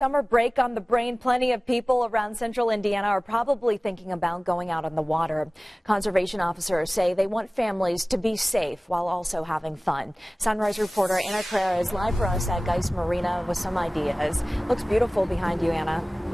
Summer break on the brain. Plenty of people around central Indiana are probably thinking about going out on the water. Conservation officers say they want families to be safe while also having fun. Sunrise reporter Anna Carrera is live for us at Geist Marina with some ideas. Looks beautiful behind you, Anna.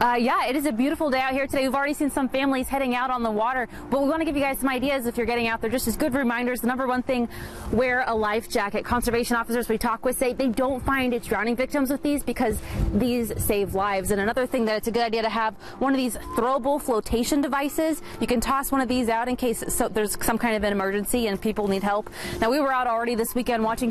Uh, yeah, it is a beautiful day out here today. We've already seen some families heading out on the water, but we want to give you guys some ideas if you're getting out there. Just as good reminders. The number one thing, wear a life jacket. Conservation officers we talk with say they don't find it's drowning victims with these because these save lives. And another thing that it's a good idea to have one of these throwable flotation devices. You can toss one of these out in case so there's some kind of an emergency and people need help. Now we were out already this weekend watching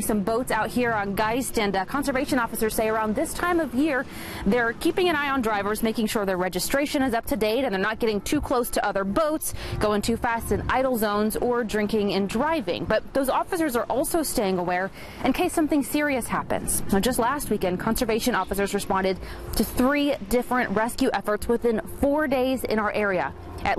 some boats out here on Geist, and uh, conservation officers say around this time of year they're keeping an eye on drivers, making sure their registration is up to date and they're not getting too close to other boats, going too fast in idle zones, or drinking and driving. But those officers are also staying aware in case something serious happens. Now, just last weekend, conservation officers responded to three different rescue efforts within four days in our area. At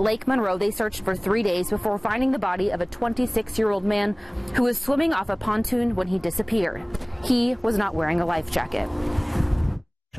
Lake Monroe, they searched for three days before finding the body of a 26 year old man who was swimming off a pontoon when he disappeared. He was not wearing a life jacket.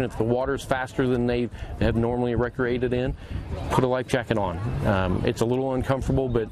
If the water's faster than they have normally recreated in, put a life jacket on. Um, it's a little uncomfortable, but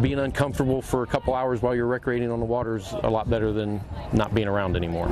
being uncomfortable for a couple hours while you're recreating on the water is a lot better than not being around anymore.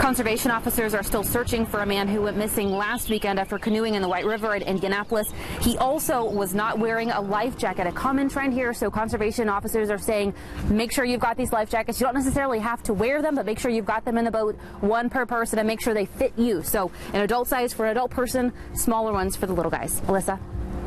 Conservation officers are still searching for a man who went missing last weekend after canoeing in the White River at Indianapolis. He also was not wearing a life jacket, a common trend here. So conservation officers are saying, make sure you've got these life jackets. You don't necessarily have to wear them, but make sure you've got them in the boat, one per person, and make sure they fit you. So an adult size for an adult person, smaller ones for the little guys. Alyssa.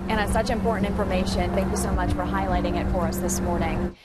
Anna, such important information. Thank you so much for highlighting it for us this morning.